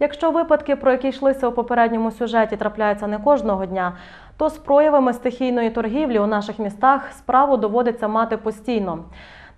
Якщо випадки, про які йшлися у попередньому сюжеті, трапляються не кожного дня, то з проявами стихійної торгівлі у наших містах справу доводиться мати постійно.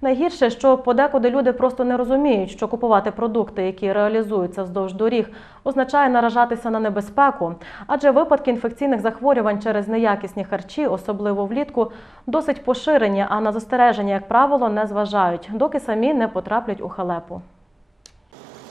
Найгірше, що подекуди люди просто не розуміють, що купувати продукти, які реалізуються вздовж доріг, означає наражатися на небезпеку, адже випадки інфекційних захворювань через неякісні харчі, особливо влітку, досить поширені, а на застереження, як правило, не зважають, доки самі не потраплять у халепу.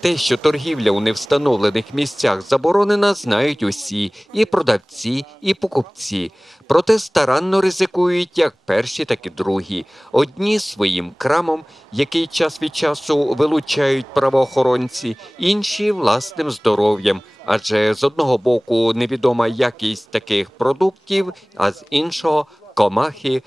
Те, що торгівля у невстановлених місцях заборонена, знають усі і продавці, і покупці. Проте старанно ризикують як перші, так і другі. Одні своїм крамом, який час від часу вилучають правоохоронці, інші власним здоров'ям. Адже з одного боку невідома якість таких продуктів, а з іншого комахи,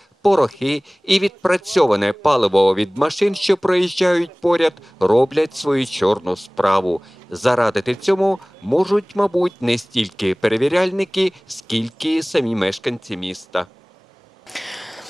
порохи і відпрацьоване паливо від машин, що проїжджають поряд, роблять свою чорну справу. Зарадити цьому можуть, мабуть, не стільки перевіряльники, скільки самі мешканці міста.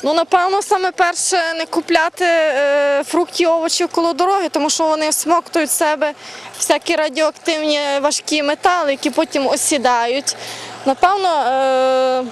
Ну, напевно, саме перше не купляти е, фрукти, овочі коло дороги, тому що вони всмоктують в себе всякі радіоактивні важкі метали, які потім осідають. Напевно, е,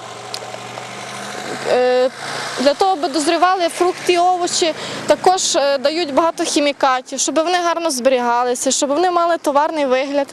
для того, аби дозрівали фрукти і овочі, також е, дають багато хімікатів, щоб вони гарно зберігалися, щоб вони мали товарний вигляд.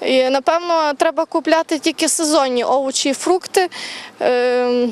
І, напевно, треба купляти тільки сезонні овочі і фрукти. Е,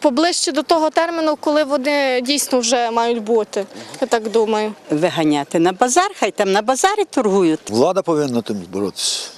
поближче до того терміну, коли вони дійсно вже мають бути. Я так думаю. виганяти на базар, хай там на базарі торгують. Влада повинна тим боротися.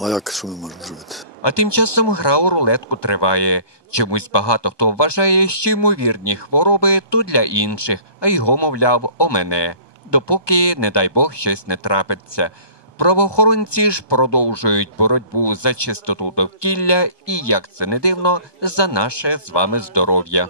А як що ми можемо зробити? А тим часом гра у рулетку триває. Чомусь багато хто вважає, що ймовірні хвороби то для інших, а його, мовляв, о мене. Допоки, не дай Бог, щось не трапиться. Правоохоронці ж продовжують боротьбу за чистоту довкілля і, як це не дивно, за наше з вами здоров'я.